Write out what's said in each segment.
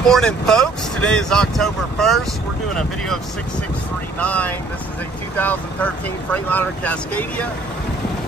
Good morning, folks. Today is October 1st. We're doing a video of 6639. This is a 2013 Freightliner Cascadia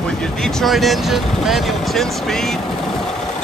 with your Detroit engine, manual 10-speed,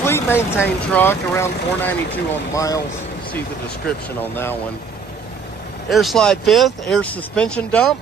fleet maintained truck, around 492 on miles. See the description on that one. Air slide fifth, air suspension dump.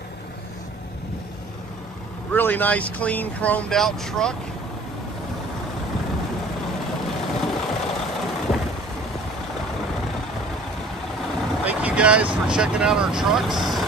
Really nice, clean, chromed out truck. Guys for checking out our trucks.